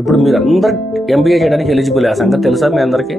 ఇప్పుడు మీరు అందరు ఎంబీఏ చేయడానికి ఎలిజిబుల్ ఆ సంగతి తెలుసా మీ అందరికీ?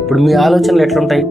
ఇప్పుడు మీ ఆలోచనలు ఎట్లుంటాయి?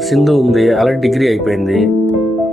సింధు ఉంది అలా డిగ్రీ అయిపోయింది.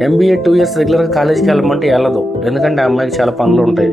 ఎంబీఏ టూ ఇయర్స్ రెగ్యులర్గా కాలేజీకి వెళ్ళమంటే వెళ్ళదు. ఎందుకంటే అమ్మాయికి చాలా పనులు ఉంటాయి.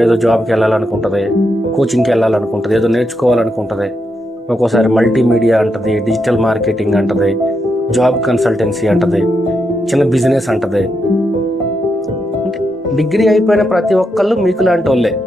ఏదో జాబ్కి వెళ్ళాలనుకుంటుంది కోచింగ్కి వెళ్ళాలనుకుంటుంది ఏదో నేర్చుకోవాలనుకుంటుంది. ఒక్కోసారి మల్టీమీడియా అంటది డిజిటల్ మార్కెటింగ్ అంటది జాబ్ కన్సల్టెన్సీ అంటది చిన్న బిజినెస్ అంటది. అంటే డిగ్రీ అయిపోయిన ప్రతి ఒక్కళ్ళు మీకు లాంటి వాళ్ళే.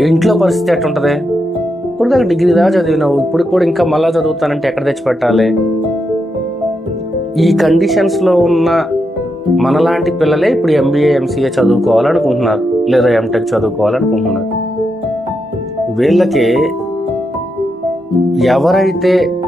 ఇంట్లో పరిస్థితి ఎట్లుంటది ఇప్పుడు దాకా డిగ్రీ దా చదివినావు ఇప్పుడు కూడా ఇంకా మళ్ళీ చదువుతానంటే ఎక్కడ తెచ్చిపెట్టాలి? ఈ కండిషన్స్లో ఉన్న మనలాంటి పిల్లలే ఇప్పుడు ఎంబీఏ ఎంసీఏ చదువుకోవాలనుకుంటున్నారు లేదా ఎంటెక్ చదువుకోవాలనుకుంటున్నారు. వీళ్ళకి ఎవరైతే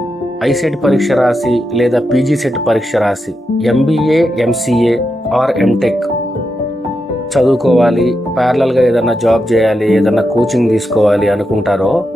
ఐసెట్ పరీక్ష రాసి లేదా పీజీ సెట్ పరీక్ష రాసి ఎంబీఏ ఎంసీఏ ఆర్ ఎంటెక్ చదువుకోవాలి ప్యారలల్గా ఏదన్నా జాబ్ చేయాలి ఏదన్నా కోచింగ్ తీసుకోవాలి అనుకుంటారో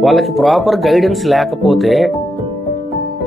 వాళ్ళకి ప్రాపర్ గైడెన్స్ లేకపోతే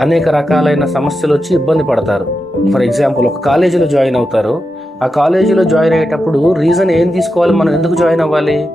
అనేక రకాలైన సమస్యలు వచ్చి ఇబ్బంది పడతారు. ఫర్ ఎగ్జాంపుల్ ఒక కాలేజీలో జాయిన్ అవుతారు. ఆ కాలేజీలో జాయిన్ అయ్యేటప్పుడు రీజన్ ఏం తీసుకోవాలి మనం ఎందుకు జాయిన్ అవ్వాలి?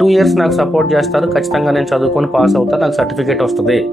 టూ ఇయర్స్ నాకు సపోర్ట్ చేస్తారు ఖచ్చితంగా నేను చదువుకొని పాస్ అవుతా నాకు సర్టిఫికేట్ వస్తుంది.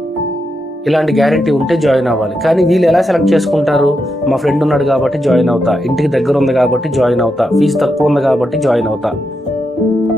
ఇలాంటి గ్యారంటీ ఉంటే జాయిన్ అవ్వాలి. కానీ వీళ్ళు ఎలా సెలెక్ట్ చేసుకుంటారు? మా ఫ్రెండ్ ఉన్నాడు కాబట్టి జాయిన్ అవుతా. ఇంటికి దగ్గర ఉంది కాబట్టి జాయిన్ అవుతా. ఫీజు తక్కువ ఉంది కాబట్టి జాయిన్ అవుతా.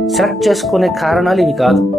సెలెక్ట్ చేసుకునే కారణాలు ఇవి కాదు.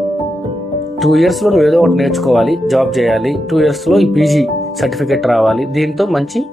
టూ ఇయర్స్లో నువ్వు ఏదో ఒకటి నేర్చుకోవాలి జాబ్ చేయాలి. టూ ఇయర్స్లో ఈ పీజీ సర్టిఫికేట్ రావాలి. దీంతో మంచి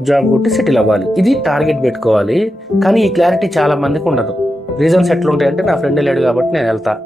జాబ్ కొట్టి సెటిల్ అవ్వాలి. ఇది టార్గెట్ పెట్టుకోవాలి. కానీ ఈ క్లారిటీ చాలా మందికి ఉండదు. రీజన్స్ ఎట్లుంటాయంటే నా ఫ్రెండ్ లేడు కాబట్టి నేను వెళ్తా.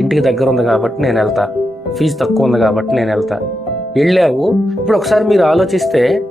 ఇంటికి దగ్గర ఉంది కాబట్టి నేను వెళ్తా. ఫీజు తక్కువ ఉంది కాబట్టి నేను వెళ్తా. వెళ్ళావు? ఇప్పుడు ఒకసారి మీరు ఆలోచిస్తే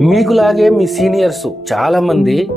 మీకులాగే మీ సీనియర్స్ చాలా మంది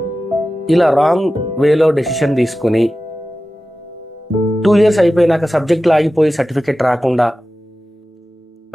ఇలా రాంగ్ వేలో డెసిషన్ తీసుకుని టూ ఇయర్స్ అయిపోయినాక సబ్జెక్టులు ఆగిపోయి సర్టిఫికెట్ రాకుండా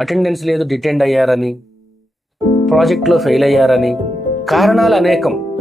అటెండెన్స్ లేదు డిటెండ్ అయ్యారని ప్రాజెక్ట్లో ఫెయిల్ అయ్యారని కారణాలు అనేకం.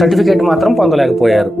సర్టిఫికేట్ మాత్రం పొందలేకపోయారు.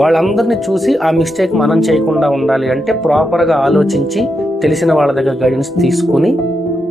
వాళ్ళందరినీ చూసి ఆ మిస్టేక్ మనం చేయకుండా ఉండాలి అంటే ప్రాపర్గా ఆలోచించి తెలిసిన వాళ్ళ దగ్గర గైడెన్స్ తీసుకుని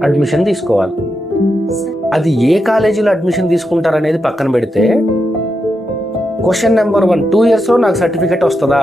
అడ్మిషన్ తీసుకోవాలి. అది ఏ కాలేజీలో అడ్మిషన్ తీసుకుంటారనేది పక్కన పెడితే క్వశ్చన్ నెంబర్ వన్ టూ ఇయర్స్లో నాకు సర్టిఫికేట్ వస్తుందా?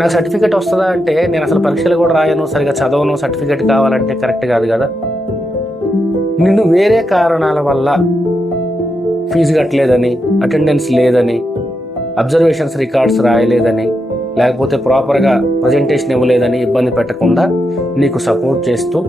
నాకు సర్టిఫికేట్ వస్తుందా అంటే నేను అసలు పరీక్షలు కూడా రాయను సరిగా చదవను సర్టిఫికేట్ కావాలంటే కరెక్ట్ కాదు కదా. నిన్ను వేరే కారణాల వల్ల ఫీజు కట్టలేదని అటెండెన్స్ లేదని అబ్జర్వేషన్స్ రికార్డ్స్ రాయలేదని లేకపోతే ప్రాపర్గా ప్రజెంటేషన్ ఇవ్వలేదని ఇబ్బంది పెట్టకుండా నీకు సపోర్ట్ చేస్తూ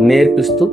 నేర్పిస్తూ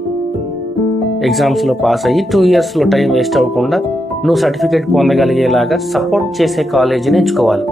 ఎగ్జామ్స్లో పాస్ అయ్యి టూ ఇయర్స్లో టైం వేస్ట్ అవ్వకుండా నువ్వు సర్టిఫికేట్ పొందగలిగేలాగా సపోర్ట్ చేసే కాలేజీని ఎంచుకోవాలి.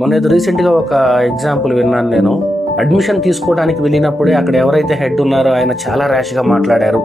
మొన్న ఏదో రీసెంట్గా ఒక ఎగ్జాంపుల్ విన్నాను నేను. అడ్మిషన్ తీసుకోవడానికి వెళ్ళినప్పుడే అక్కడ ఎవరైతే హెడ్ ఉన్నారో ఆయన చాలా ర్యాష్గా మాట్లాడారు.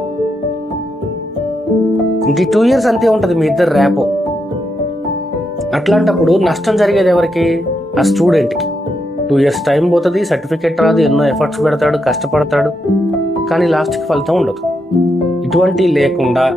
ఇంక టూ ఇయర్స్ అంతే ఉంటుంది మీ ఇద్దరు ర్యాపో. అట్లాంటప్పుడు నష్టం జరిగేది ఎవరికి? ఆ స్టూడెంట్కి. టూ ఇయర్స్ టైం పోతుంది సర్టిఫికేట్ రాదు ఎన్నో ఎఫర్ట్స్ పెడతాడు కష్టపడతాడు కానీ లాస్ట్కి ఫలితం ఉండదు. ఇటువంటి లేకుండా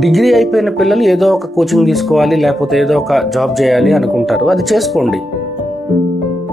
డిగ్రీ అయిపోయిన పిల్లలు ఏదో ఒక కోచింగ్ తీసుకోవాలి లేకపోతే ఏదో ఒక జాబ్ చేయాలి అనుకుంటారు. అది చేసుకోండి.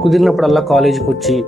కుదిరినప్పుడల్లా కాలేజీకి వచ్చి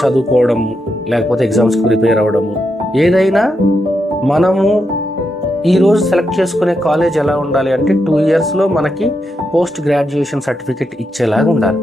చదువుకోవడం లేకపోతే ఎగ్జామ్స్కి ప్రిపేర్ అవ్వడము ఏదైనా మనము ఈరోజు సెలెక్ట్ చేసుకునే కాలేజ్ ఎలా ఉండాలి అంటే టూ ఇయర్స్లో మనకి పోస్ట్ గ్రాడ్యుయేషన్ సర్టిఫికేట్ ఇచ్చేలాగా ఉండాలి.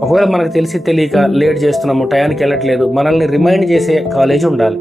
ఒకవేళ మనకు తెలిసి తెలియక లేట్ చేస్తున్నాము టయానికి వెళ్ళట్లేదు మనల్ని రిమైండ్ చేసే కాలేజ్ ఉండాలి.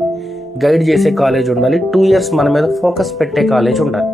గైడ్ చేసే కాలేజ్ ఉండాలి. టూ ఇయర్స్ మన మీద ఫోకస్ పెట్టే కాలేజ్ ఉండాలి.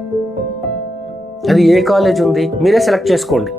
అది ఏ కాలేజ్ ఉంది? మీరే సెలెక్ట్ చేసుకోండి.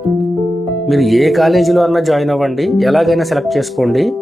మీరు ఏ కాలేజీలో అన్నా జాయిన్ అవ్వండి ఎలాగైనా సెలెక్ట్ చేసుకోండి.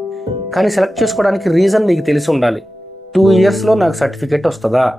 కానీ సెలెక్ట్ చేసుకోవడానికి రీజన్ మీకు తెలిసి ఉండాలి. టూ ఇయర్స్లో నాకు సర్టిఫికేట్ వస్తుందా?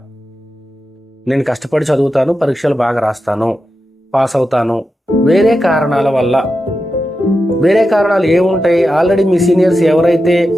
నేను కష్టపడి చదువుతాను పరీక్షలు బాగా రాస్తాను పాస్ అవుతాను. వేరే కారణాల వల్ల వేరే కారణాలు ఏముంటాయి? ఆల్రెడీ మీ సీనియర్స్ ఎవరైతే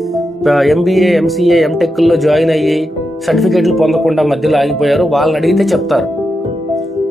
ఎంబీఏ ఎంసీఏ ఎంటెక్ల్లో జాయిన్ అయ్యి సర్టిఫికేట్లు పొందకుండా మధ్యలో ఆగిపోయారో వాళ్ళని అడిగితే చెప్తారు.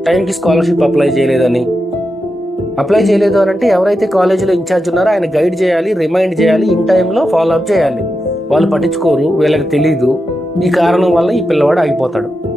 టైంకి స్కాలర్షిప్ అప్లై చేయలేదని. అప్లై చేయలేదు అని అంటే ఎవరైతే కాలేజీలో ఇన్ఛార్జ్ ఉన్నారో ఆయన గైడ్ చేయాలి రిమైండ్ చేయాలి ఇన్ టైంలో ఫాలో అప్ చేయాలి. వాళ్ళు పట్టించుకోరు వీళ్ళకి తెలీదు. ఈ కారణం వల్ల ఈ పిల్లవాడు ఆగిపోతాడు.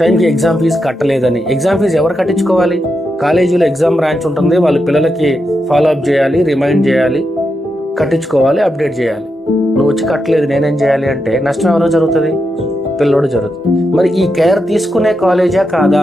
టైంకి ఎగ్జామ్ ఫీజు కట్టలేదని. ఎగ్జామ్ ఫీజు ఎవరు కట్టించుకోవాలి? కాలేజీలో ఎగ్జామ్ బ్రాంచ్ ఉంటుంది వాళ్ళ పిల్లలకి ఫాలో అప్ చేయాలి రిమైండ్ చేయాలి కట్టించుకోవాలి అప్డేట్ చేయాలి. నువ్వు వచ్చి కట్టలేదు నేనేం చేయాలి అంటే నష్టం ఎవరో జరుగుతుంది? పిల్లోడు జరుగుతుంది. మరి ఈ కేర్ తీసుకునే కాలేజా కాదా?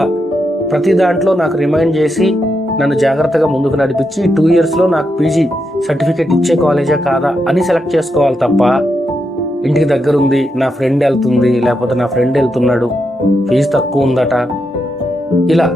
ప్రతి దాంట్లో నాకు రిమైండ్ చేసి నన్ను జాగ్రత్తగా ముందుకు నడిపించి టూ ఇయర్స్లో నాకు పీజీ సర్టిఫికేట్ ఇచ్చే కాలేజా కాదా అని సెలెక్ట్ చేసుకోవాలి తప్ప ఇంటికి దగ్గర ఉంది నా ఫ్రెండ్ వెళ్తుంది లేకపోతే నా ఫ్రెండ్ వెళ్తున్నాడు ఫీజు తక్కువ ఉందట. ఇలా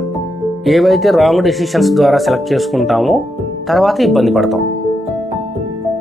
ఏవైతే రాంగ్ డెసిషన్స్ ద్వారా సెలెక్ట్ చేసుకుంటామో తర్వాత ఇబ్బంది పడతాం.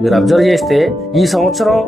మీరు అబ్జర్వ్ చేస్తే ఈ సంవత్సరం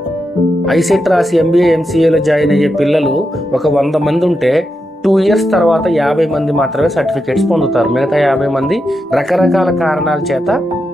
ఐసెట్ రాసి ఎంబీఏ ఎంసీఏలో జాయిన్ అయ్యే పిల్లలు ఒక వంద మంది ఉంటే టూ ఇయర్స్ తర్వాత యాభై మంది మాత్రమే సర్టిఫికేట్స్ పొందుతారు. మిగతా యాభై మంది రకరకాల కారణాల చేత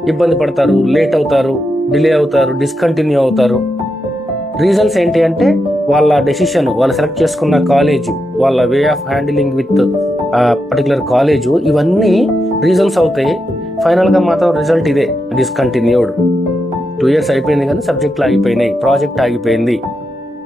ఇబ్బంది పడతారు లేట్ అవుతారు డిలే అవుతారు డిస్కంటిన్యూ అవుతారు. రీజన్స్ ఏంటి అంటే వాళ్ళ డెసిషన్ వాళ్ళు సెలెక్ట్ చేసుకున్న కాలేజ్ వాళ్ళ way of handling with particular college ఇవన్నీ రీజన్స్ అవుతాయి. ఫైనల్గా మాత్రం రిజల్ట్ ఇదే డిస్కంటిన్యూడ్ టూ ఇయర్స్ అయిపోయింది కానీ సబ్జెక్టులు ఆగిపోయినాయి ప్రాజెక్ట్ ఆగిపోయింది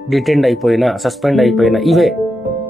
డిటెండ్ అయిపోయినా సస్పెండ్ అయిపోయినా ఇవే.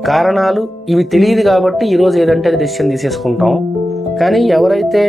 కారణాలు ఇవి తెలియదు కాబట్టి ఈరోజు ఏదంటే అది డెసిషన్ తీసేసుకుంటాం. కానీ ఎవరైతే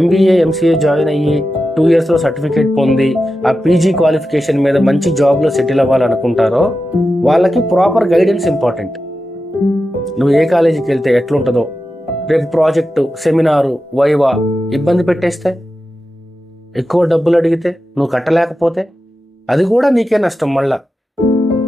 ఎంబీఏ ఎంసీఏ జాయిన్ అయ్యి టూ ఇయర్స్లో సర్టిఫికేట్ పొంది ఆ పీజీ క్వాలిఫికేషన్ మీద మంచి జాబ్లో సెటిల్ అవ్వాలనుకుంటారో వాళ్ళకి ప్రాపర్ గైడెన్స్ ఇంపార్టెంట్. నువ్వు ఏ కాలేజీకి వెళ్తే ఎట్లుంటుందో రేపు ప్రాజెక్టు సెమినారు వైవా ఇబ్బంది పెట్టేస్తే ఎక్కువ డబ్బులు అడిగితే నువ్వు కట్టలేకపోతే అది కూడా నీకే నష్టం మళ్ళా.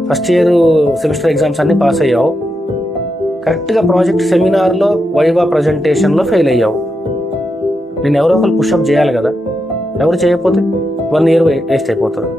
ఫస్ట్ ఇయర్ సెమిస్టర్ ఎగ్జామ్స్ అన్ని పాస్ అయ్యావు. కరెక్ట్గా ప్రాజెక్ట్ సెమినార్లో వైవా ప్రజెంటేషన్లో ఫెయిల్ అయ్యావు. నేను ఎవరో ఒకరు పుషప్ చేయాలి కదా. ఎవరు చేయకపోతే వన్ ఇయర్ వేస్ట్ అయిపోతుంది.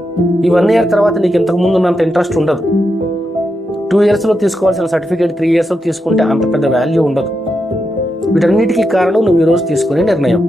ఈ వన్ ఇయర్ తర్వాత నీకు ఇంతకు ముందు ఉన్నంత ఇంట్రెస్ట్ ఉండదు. టూ ఇయర్స్లో తీసుకోవాల్సిన సర్టిఫికేట్ త్రీ ఇయర్స్లో తీసుకుంటే అంత పెద్ద వాల్యూ ఉండదు. వీటన్నిటికీ కారణం నువ్వు ఈరోజు తీసుకునే నిర్ణయం.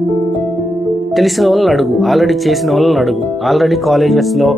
తెలిసిన వాళ్ళని అడుగు ఆల్రెడీ చేసిన వాళ్ళని అడుగు ఆల్రెడీ కాలేజెస్లో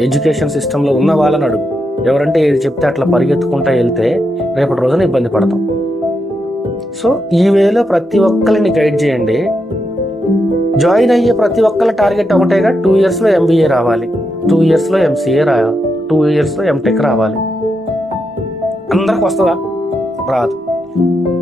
ఎడ్యుకేషన్ సిస్టంలో ఉన్న వాళ్ళని అడుగు. ఎవరంటే ఏది చెప్తే అట్లా పరిగెత్తుకుంటా వెళ్తే రేపటి రోజున ఇబ్బంది పడతాం. సో ఈ వేలో ప్రతి ఒక్కరిని గైడ్ చేయండి. జాయిన్ అయ్యే ప్రతి ఒక్కళ్ళ టార్గెట్ ఒకటేగా టూ ఇయర్స్లో ఎంబీఏ రావాలి. టూ ఇయర్స్లో ఎంసీఏ రాయాలి టూ ఇయర్స్లో ఎంటెక్ రావాలి. అందరికి వస్తుందా? రాదు.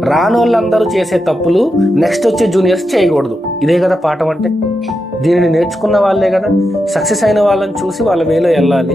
రాని వాళ్ళందరూ చేసే తప్పులు నెక్స్ట్ వచ్చే జూనియర్స్ చేయకూడదు. ఇదే కదా పాఠం అంటే. దీనిని నేర్చుకున్న వాళ్ళే కదా. సక్సెస్ అయిన వాళ్ళని చూసి వాళ్ళ వేలో వెళ్ళాలి.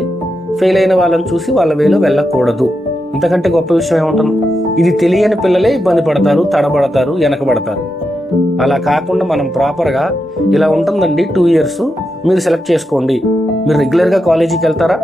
ఫెయిల్ అయిన వాళ్ళని చూసి వాళ్ళ వేలో వెళ్ళకూడదు. ఇంతకంటే గొప్ప విషయం ఏముంటుంది? ఇది తెలియని పిల్లలే ఇబ్బంది పడతారు తడబడతారు వెనకబడతారు. అలా కాకుండా మనం ప్రాపర్గా ఇలా ఉంటుందండి టూ ఇయర్స్. మీరు సెలెక్ట్ చేసుకోండి. మీరు రెగ్యులర్గా కాలేజీకి వెళ్తారా?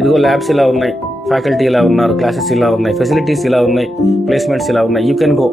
ఇదిగో ల్యాబ్స్ ఇలా ఉన్నాయి. ఫ్యాకల్టీ ఇలా ఉన్నారు క్లాసెస్ ఇలా ఉన్నాయి ఫెసిలిటీస్ ఇలా ఉన్నాయి ప్లేస్మెంట్స్ ఇలా ఉన్నాయి. You can go.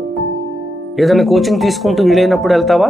ఏదైనా కోచింగ్ తీసుకుంటూ వీలైనప్పుడు వెళ్తావా?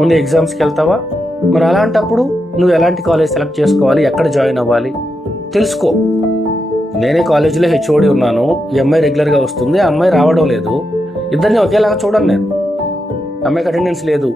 ఓన్లీ ఎగ్జామ్స్కి వెళ్తావా? మరి అలాంటప్పుడు నువ్వు ఎలాంటి కాలేజ్ సెలెక్ట్ చేసుకోవాలి? ఎక్కడ జాయిన్ అవ్వాలి? తెలుసుకో. నేనే కాలేజీలో హెచ్ఓడి ఉన్నాను. ఈ అమ్మాయి రెగ్యులర్గా వస్తుంది. ఆ అమ్మాయి రావడం లేదు. ఇద్దరిని ఒకేలాగా చూడండి నేను. అమ్మాయికి అటెండెన్స్ లేదు.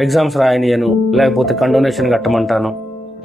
ఎగ్జామ్స్ రాయనియను లేకపోతే కండోనేషన్ కట్టమంటాను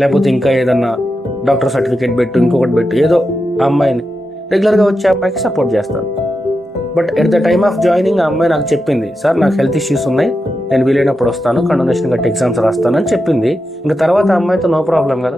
లేకపోతే ఇంకా ఏదన్నా డాక్టర్ సర్టిఫికేట్ పెట్టు ఇంకొకటి పెట్టు ఏదో ఆ అమ్మాయిని. రెగ్యులర్గా వచ్చే అమ్మాయికి సపోర్ట్ చేస్తాను. But at the time of joining ఆ అమ్మాయి నాకు చెప్పింది సార్ నాకు హెల్త్ ఇష్యూస్ ఉన్నాయి నేను వీలైనప్పుడు వస్తాను కండోనేషన్ కట్టి ఎగ్జామ్స్ రాస్తాను అని చెప్పింది. ఇంకా తర్వాత అమ్మాయితో నో ప్రాబ్లం కదా.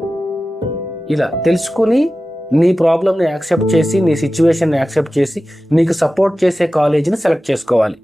ఇలా తెలుసుకుని నీ ప్రాబ్లమ్ని యాక్సెప్ట్ చేసి నీ సిచ్యువేషన్ని యాక్సెప్ట్ చేసి నీకు సపోర్ట్ చేసే కాలేజీని సెలెక్ట్ చేసుకోవాలి.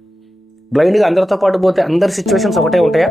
బ్లైండ్గా అందరితో పాటు పోతే అందరి సిచ్యువేషన్స్ ఒకటే ఉంటాయా?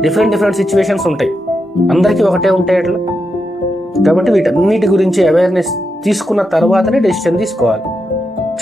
డిఫరెంట్ డిఫరెంట్ సిచ్యువేషన్స్ ఉంటాయి. అందరికీ ఒకటే ఉంటాయి అట్లా? కాబట్టి వీటన్నిటి గురించి అవేర్నెస్ తీసుకున్న తర్వాతనే డెసిషన్ తీసుకోవాలి.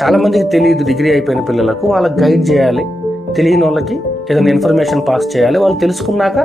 చాలా మందికి తెలియదు డిగ్రీ అయిపోయిన పిల్లలకు వాళ్ళకి గైడ్ చేయాలి. తెలియని వాళ్ళకి ఏదైనా ఇన్ఫర్మేషన్ పాస్ చేయాలి. వాళ్ళు తెలుసుకున్నాక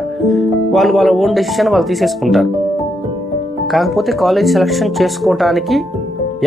వాళ్ళు వాళ్ళ ఓన్ డెసిషన్ వాళ్ళు తీసేసుకుంటారు. కాకపోతే కాలేజ్ సెలక్షన్ చేసుకోవటానికి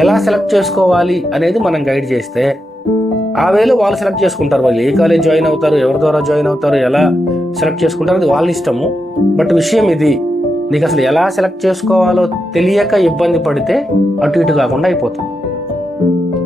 ఎలా సెలెక్ట్ చేసుకోవాలి అనేది మనం గైడ్ చేస్తే ఆ వేలో వాళ్ళు సెలెక్ట్ చేసుకుంటారు. వాళ్ళు ఏ కాలేజ్ జాయిన్ అవుతారు ఎవరి ద్వారా జాయిన్ అవుతారు ఎలా సెలెక్ట్ చేసుకుంటారు అది వాళ్ళ ఇష్టము. బట్ విషయం ఇది నీకు అసలు ఎలా సెలెక్ట్ చేసుకోవాలో తెలియక ఇబ్బంది పడితే అటు ఇటు కాకుండా అయిపోతుంది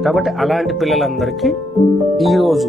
కాబట్టి అలాంటి పిల్లలందరికీ ఈరోజు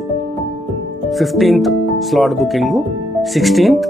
fifteenth slot booking sixteenth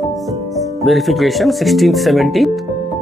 verification sixteenth seventeenth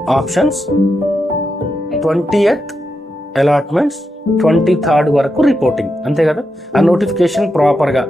options twenty eighth allotments twenty third వరకు రిపోర్టింగ్ అంతే కదా? ఆ నోటిఫికేషన్ ప్రాపర్గా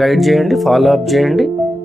గైడ్ చేయండి ఫాలో అప్ చేయండి.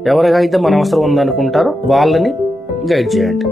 ఎవరికైతే మన అవసరం ఉందనుకుంటారో వాళ్ళని గైడ్ చేయండి.